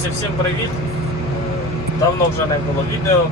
Друзі, всім привіт! Е, Давно вже не було відео.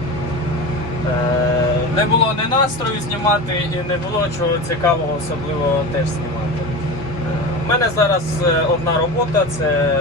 Е, Не було ні настрою знімати і не було чого цікавого, особливо теж знімати. Е, У мене зараз е, одна робота це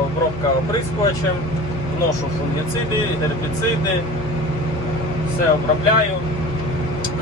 обробка оприскувачем, вношу фунгіциди, гербіциди, все обробляю.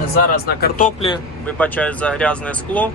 Зараз на картоплі вибачаю за грязне скло,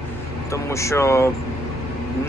тому що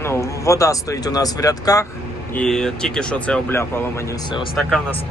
ну, вода стоїть у нас в рядках і тільки що це обляпало мені все. Ось така у нас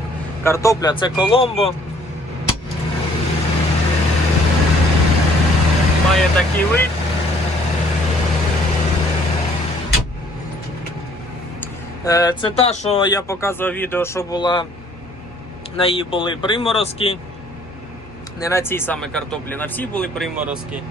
картопля, це Коломбо. Має такий вид. Е, Це та, що я показував відео, що була на її були приморозки. Не на цій саме картоплі, на всій були приморозки.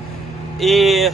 І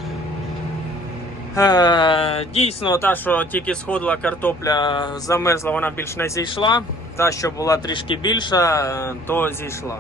Дійсно, та, що тільки сходила картопля, замерзла, вона більш не зійшла. Та, що була трішки більша, е, то зійшла.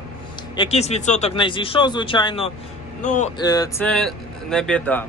Якийсь відсоток не зійшов, звичайно. Ну, е, це не біда.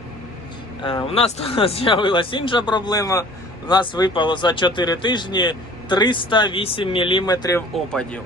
Е, У нас тут з'явилася інша проблема. У нас випало за 4 тижні 308 мм опадів.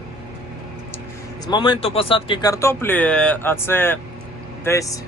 З моменту посадки картоплі, а це десь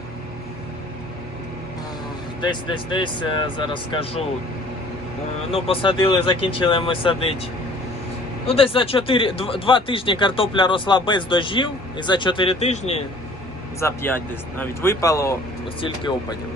десь, десь, десь, е, зараз скажу. Е, Ну, посадили, закінчили ми садити. Ну, десь за 4, 2 тижні картопля росла без дождів, і за 4 тижні, за 5 десь навіть випало стільки опадів.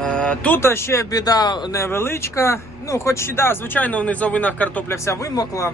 Е, Тут ще біда невеличка. Ну, хоч да, звичайно, в низовинах картопля вся вимокла,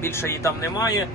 більше її там немає.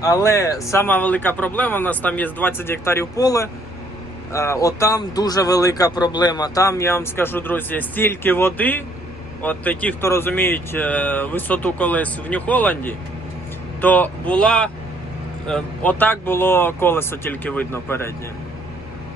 Але сама велика проблема, у нас там є 20 гектарів поле. От там дуже велика проблема. Там я вам скажу, друзі, стільки води. От ті, хто розуміють е, висоту колес в Нью-Холланді, то була е, отак було колесо тільки видно переднє.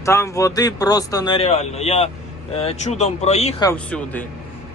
Там води просто нереально. Я е, чудом проїхав сюди.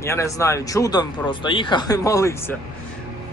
Я не знаю, чудом просто їхав і молився.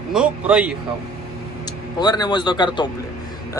Ну, проїхав. Повернемось до картоплі.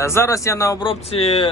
Зараз я на обробці е,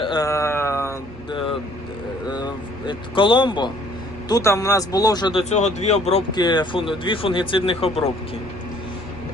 Коломбо. Тут у нас було вже до цього дві обробки, дві фунгіцидних обробки.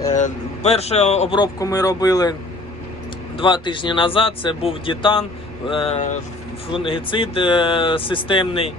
Е, Першу обробку ми робили два тижні назад. Це був дітан, е, фунгіцид е, системний,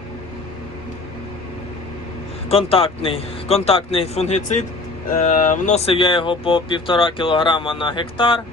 контактний, контактний фунгіцид. Е, Вносив я його по 1,5 кг на гектар.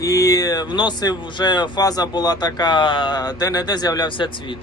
І вносив вже фаза була така, де-не-де з'являвся цвіт.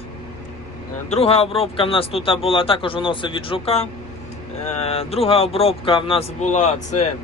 Е, Друга обробка в нас тут була також вносив від жука. Е, Друга обробка в нас була це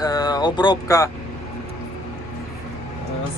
е, обробка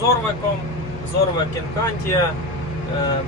зорвиком, зорвик інкантія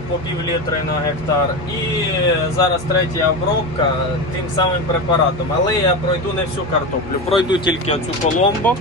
по пів літри на гектар. І зараз третя обробка тим самим препаратом. Але я пройду не всю картоплю, пройду тільки оцю коломбо.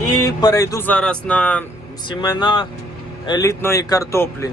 І перейду зараз на сімена елітної картоплі.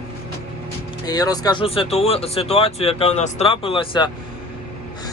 І розкажу ситу- ситуацію, яка у нас трапилася.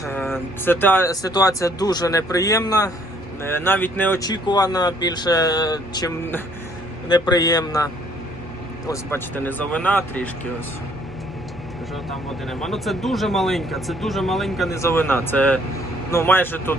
Е, Сита- Ситуація дуже неприємна, е, навіть неочікувана, більше, чим неприємна. Ось, бачите, низовина трішки ось. Вже там води нема. Ну це дуже маленька, це дуже маленька низовина. Це ну, майже тут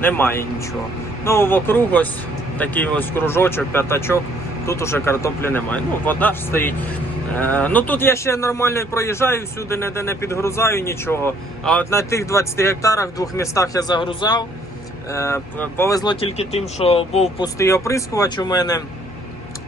немає нічого. Ну, вокруг ось такий ось кружочок, п'ятачок. Тут уже картоплі немає. Ну, вода ж стоїть. Е, ну тут я ще нормально проїжджаю, всюди ніде не підгрузаю нічого. А от на тих 20 гектарах в двох містах я загрузав. Е, повезло тільки тим, що був пустий оприскувач у мене.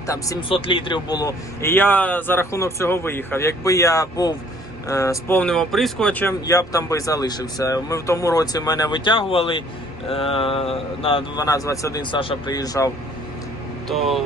Там 700 літрів було. І я за рахунок цього виїхав. Якби я був е, з повним оприскувачем, я б там би залишився. Ми в тому році мене витягували. Е, на 12-21 Саша приїжджав. То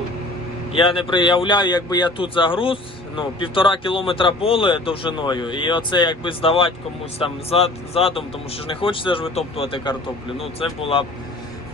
я не приявляю, якби я тут загруз, ну, півтора кілометра поле довжиною, і оце якби здавати комусь там зад, задом, тому що ж не хочеться ж витоптувати картоплю. Ну, це була б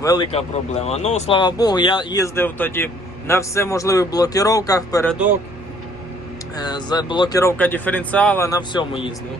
велика проблема. Ну, слава Богу, я їздив тоді на все можливих блокіровках, передок, е, блокіровка диференціала, на всьому їздив.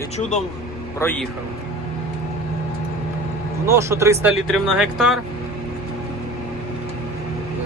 І чудом проїхав. Вношу 300 літрів на гектар.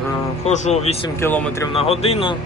Е, Ходжу 8 км на годину.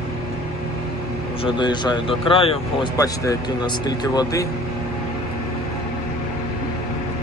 Вже доїжджаю до краю. Ось бачите, які у нас скільки води.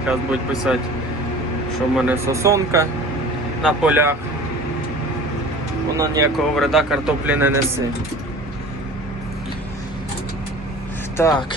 Зараз будуть писати, що в мене сосонка на полях. Воно ніякого вреда картоплі не несе. Так.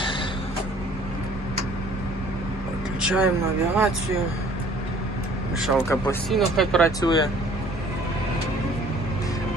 Включаємо навігацію. Мішалка постійно хай працює.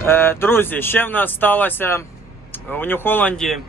Е, друзі, ще в нас сталася у Нью-Холланді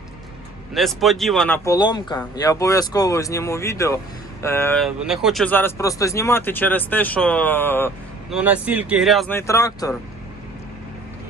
несподівана поломка. Я обов'язково зніму відео. Е, не хочу зараз просто знімати через те, що ну, настільки грязний трактор.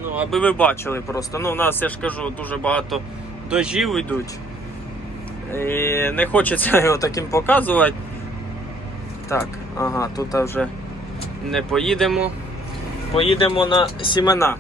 Ну, аби ви бачили просто. Ну, у нас, я ж кажу, дуже багато дождів йдуть. І не хочеться його таким показувати. Так, ага, тут вже не поїдемо. Поїдемо на сімена.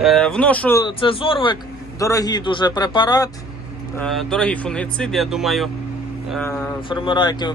Е, вношу це зорвик, дорогий дуже препарат, е, дорогий фунгіцид, я думаю, е, фермера, які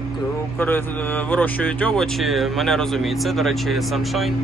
вирощують овочі, мене розуміють. Це, до речі, Sunshine.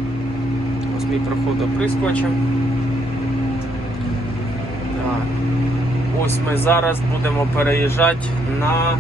Ось мій проход оприскувачем. Так. Ось ми зараз будемо переїжджати на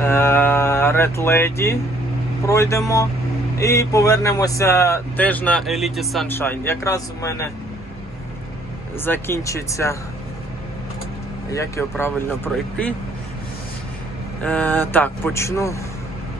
е, Red Lady. Пройдемо і повернемося теж на Elite Sunshine. Якраз у мене закінчиться, як його правильно пройти. Е, так, почну.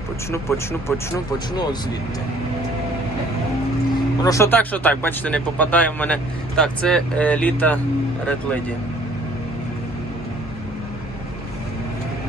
Почну, почну, почну, почну от звідти. Воно що так, що так, бачите, не попадає в мене. Так, це еліта Red Lady.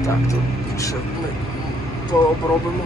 Так, тут ще ми пообробимо.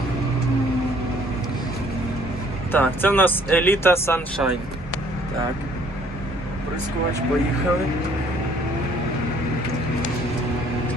Так, це в нас еліта Sunshine. Так. Прискувач, поїхали.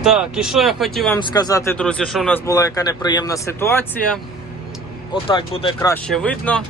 Так, і що я хотів вам сказати, друзі, що у нас була яка неприємна ситуація. Отак буде краще видно.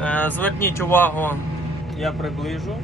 Е, Зверніть увагу, я приближу.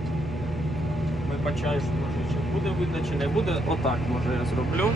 Вибачаю, що може чи буде видно, чи не буде. Отак може я зроблю.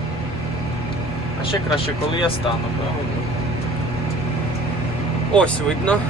А ще краще, коли я стану, правильно? Ось видно.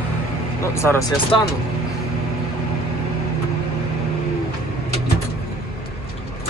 Ну, зараз я стану.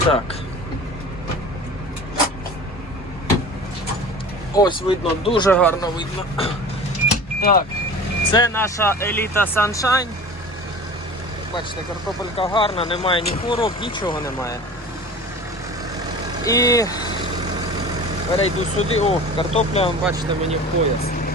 Так. Ось видно, дуже гарно видно. Так, це наша еліта Sunshine. Бачите, картопелька гарна, немає ні хвороб, нічого немає. І перейду сюди. О, картопля, бачите, мені в пояс.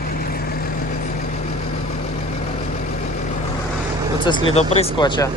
Оце слідоприскувача.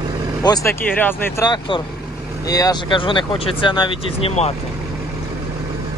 Ось такий грязний трактор. І я ж кажу, не хочеться навіть і знімати.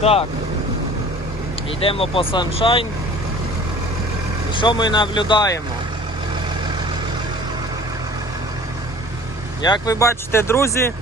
Так. Йдемо по Sunshine. І що ми наблюдаємо? Як ви бачите, друзі,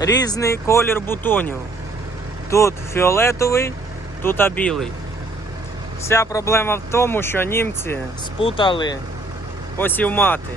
різний колір бутонів. Тут фіолетовий, тут білий. Вся проблема в тому, що німці спутали посівмати.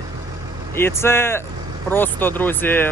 І це просто, друзі,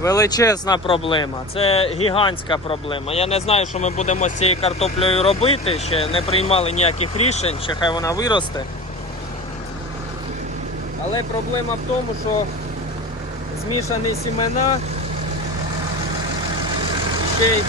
величезна проблема. Це гігантська проблема. Я не знаю, що ми будемо з цією картоплею робити. Ще не приймали ніяких рішень, ще хай вона виросте. Але проблема в тому, що змішані сімена. Ще й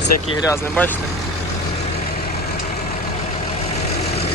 всякі грязні, бачите?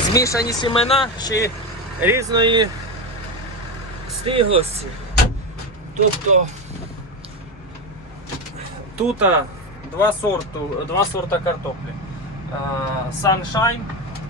Змішані сімена ще різної стиглості. Тобто тут два, сорту, два сорта картоплі. Sunshine,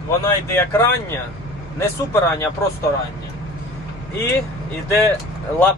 вона йде як рання, не супер рання, а просто рання. І йде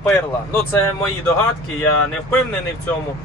Perla. Ну, це мої догадки, я не впевнений в цьому.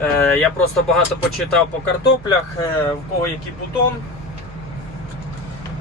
Е, я просто багато почитав по картоплях, е, в кого який бутон.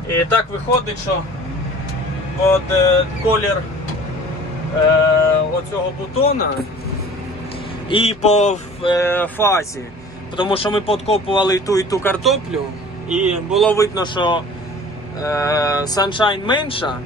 І так виходить, що під е, колір е, оцього бутона і по е, фазі. Тому що ми подкопували і ту і ту картоплю, і було видно, що е, менша,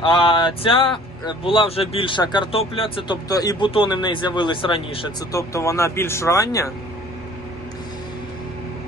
а ця була вже більша картопля, це тобто і бутони в неї з'явились раніше, це тобто вона більш рання.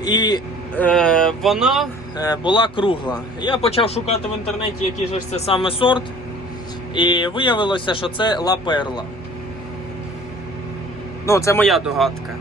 І е, вона е, була кругла. Я почав шукати в інтернеті, який же це саме сорт. І виявилося, що це Ла Перла. Ну, це моя догадка.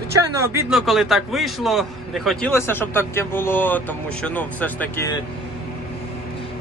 Звичайно, обідно, коли так вийшло. Не хотілося, щоб таке було, тому що ну, все ж таки,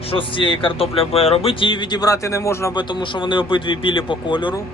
що з цією картоплею робити, її відібрати не можна, тому що вони обидві білі по кольору.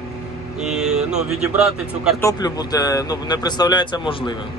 І ну, відібрати цю картоплю буде, ну, не представляється можливим.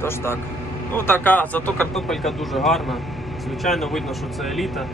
Тож так. Ну така, зато картопелька дуже гарна. Звичайно, видно, що це еліта.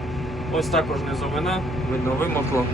Ось також низовина, видно, вимокло.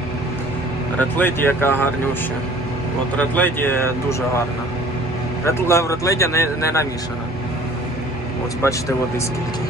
Редледі яка гарнюща. От редледі дуже гарна. Ред- не, не намішана. Ось бачите води скільки.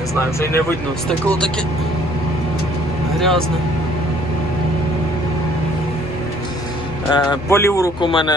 Не знаю, вже й не видно. Стекло таке грязне. Е, По ліву руку у мене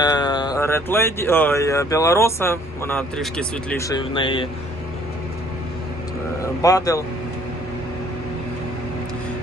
Red Lady, ой, е, Білороса, вона трішки світліша в неї е, Бадел.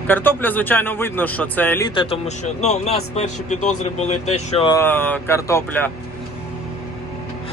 Картопля, звичайно, видно, що це еліта, тому що ну, в нас перші підозри були те, що е, картопля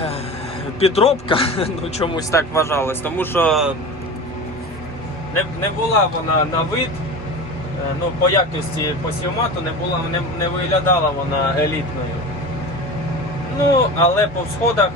е, підробка, ну чомусь так вважалось, тому що не, не була вона на вид. Е, ну, по якості по сіомату не була, не, не виглядала вона елітною. Ну, але по всходах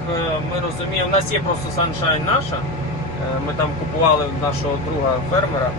ми розуміємо, у нас є просто Sunshine наша. Е, Ми там купували нашого друга фермера.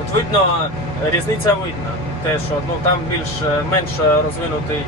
От видно, різниця видна. Те, що ну, там більш е, менш розвинутий,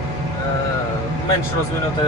е, менш розвинутий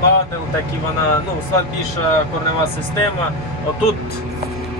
падел, так і вона ну, слабіша корнева система. Отут,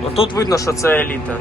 отут видно, що це еліта.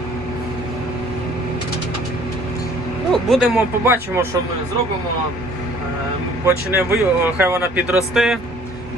Ну, будемо, побачимо, що ми зробимо. Е, Почне ви, о, хай вона підросте.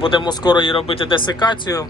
Будемо скоро їй робити десикацію.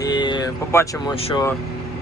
І побачимо, що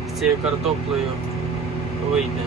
з цією картоплею вийде.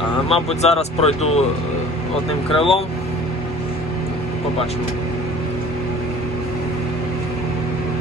А, Мабуть, зараз пройду е, одним крилом. Побачимо.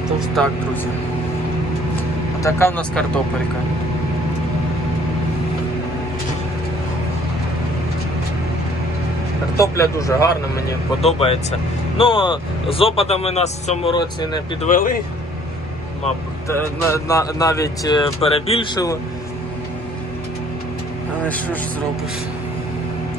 Тож так, друзі. Така в нас картопелька. Картопля дуже гарна, мені подобається. Ну, з опадами нас в цьому році не підвели. Мабуть, на, на, навіть е, перебільшили. Але що ж зробиш?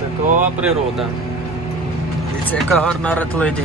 Такова природа. Дивіться, яка гарна. Ретледі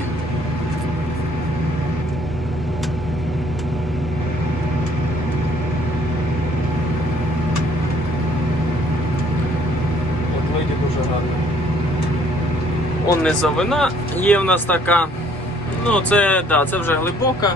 дуже гарна. Он низовина є в нас така. Ну, це, да, це вже глибока.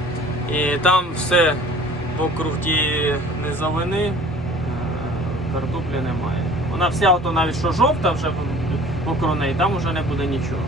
І там все вокруг тієї низовини е, картоплі немає. Вона вся ото навіть що жовта вже вокруг неї, там вже не буде нічого.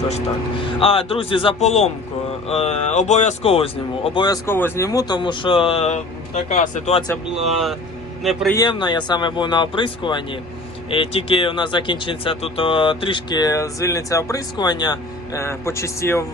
Тож так. А, друзі, за поломку. Е, обов'язково зніму. Обов'язково зніму, тому що така ситуація була неприємна. Я саме був на оприскуванні. І тільки у нас закінчиться тут трішки звільниться оприскування, е, почистів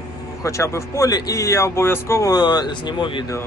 хоча б в полі, і я обов'язково зніму відео.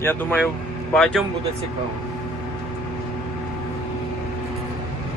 Я думаю, багатьом буде цікаво.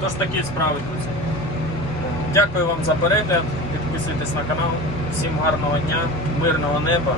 Тож такі справи, друзі. Дякую вам за перегляд. Підписуйтесь на канал. Всім гарного дня, мирного неба.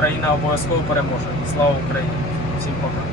Україна обов'язково переможе. Слава Україні! Всім пока!